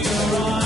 finger on